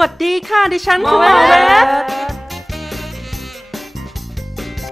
วัสดีค่ะ ดิฉันคือแมเวท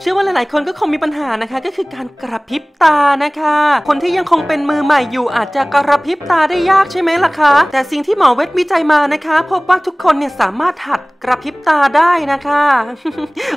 เชื่อว่าหลายๆคนก็คงมีปัญหานะคะ ก็คือการกระพริบตานะคะ คนที่ยังคงเป็นมือใหม่อยู่อาจจะกระพริบตาได้ยากใช่ไหมล่ะคะ แต่สิ่งที่หมอเวทวิจัยมานะคะ พบว่าทุกคนเนี่ยสามารถหัดกระพริบตาได้นะคะ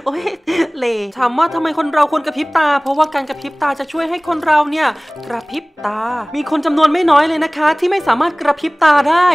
โอ้ย เลถามว่าทำไมคนเราควรกระพริบตา เพราะว่าการกระพริบตาจะช่วยให้คนเราเนี่ยกระพริบตา มีคนจำนวนไม่น้อยเลยนะคะ ที่ไม่สามารถกระพริบตาได้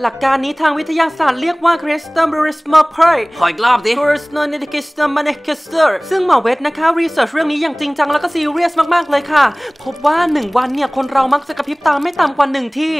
หลักการนี้ทางวิทยาศาสตร์เรียกว่า c r e s t a m b r i s m a p r e ขออีกรอบดิ c r e s t a m a n i k i s t a m a n i k i s t e r ซึ่งหมอเวทนะคะรีเสิร์ชเรื่องนี้อย่างจริงจังแล้วก็ซีเรียสมากๆเลยค่ะ พบว่า 1 วันเนี่ยคนเรามักจะกระพริบตาไม่ต่ำกว่า1ที่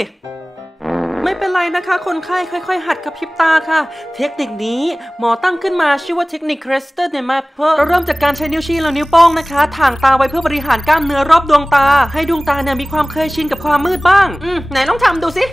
ไม่เป็นไรนะคะ คนไข้ค่อยๆ หัดกระพริบตาค่ะ เทคนิคนี้หมอตั้งขึ้นมาชื่อว่าเทคนิค c r e s t e r เนี่ยมาเพื่อเริ่มจากการใช้นิ้วชี้และนิ้วโป้งนะคะถ่างตาไว้เพื่อบริหารกล้ามเนื้อรอบดวงตา ให้ดวงตาเนี่ยมีความเคยชินกับความมืดบ้าง อืมไหนลองทำดูสิ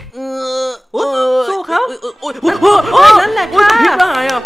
สู้เขาโอ้ยนั่นแหละค่ะพริบได้อะ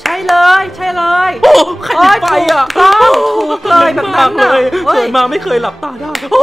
ใช่เลย ใช่เลย โอ้ใครติดไฟอะ ถูกต้องถูกเลยแบบนั้นเลน่ะยเฮ้ยเกิดมาไม่เคยหลับตาได้โอ้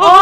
โอ้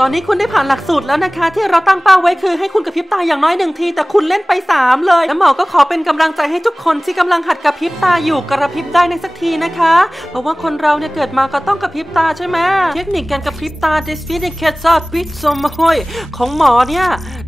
ตอนนี้คุณได้ผ่านหลักสูตรแล้วนะคะ ที่เราตั้งเป้าไว้คือให้คุณกระพริบตาอย่างน้อยหนึ่งที แต่คุณเล่นไป 3 เลยแล้วหมอก็ขอเป็นกำลังใจให้ทุกคนที่กำลังหัดกระพริบตาอยู่กระพริบได้ในสักทีนะคะ เพราะว่าคนเราเนี่ยเกิดมาก็ต้องกระพริบตาใช่ไหมเทคนิคการกระพริบตา d e s f i n i c a t a p i t s o m h o y ของหมอเนี่ย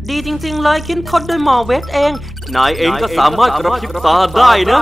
ดีจริง ๆ เลยคิดค้นโดยหมอเวทเองนายเองก็สามารถกระพริบตาได้นะ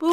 ปู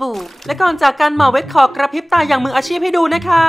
ปูและก่อนจากการหมอเวทขอกระพริบตาอย่างมืออาชีพให้ดูนะคะ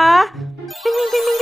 ปิ๊งปิ๊งปิ๊งปิ๊ง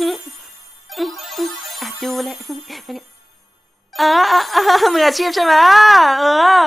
ปิ๊งอะดูเลยเป็นไงอ่าอ่าอ่ามืออาชีพใช่ไหมเออ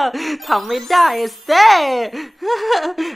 ทำไม่ได้เซ่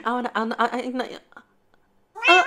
เอานะเอานะเอาอีกหน่อยเออ